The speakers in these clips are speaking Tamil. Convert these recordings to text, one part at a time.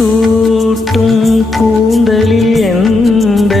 சூட்டும் கூந்தலில் எந்த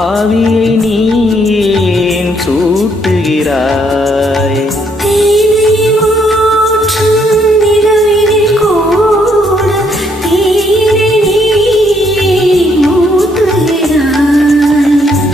ஆவியை நீ ஏன் சூட்டுகிறாய்?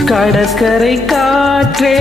கடற்கரை காற்றே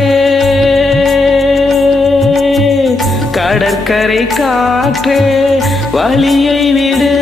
கடற்கரை காற்றே வழியை விடு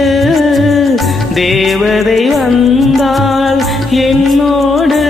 தேவதை வந்தால் என்னோடு.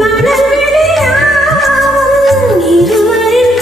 மணல்வெளியாகும் இருவரின்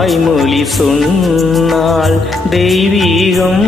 தாய்மொழி சொன்னால் தெய்வீகம்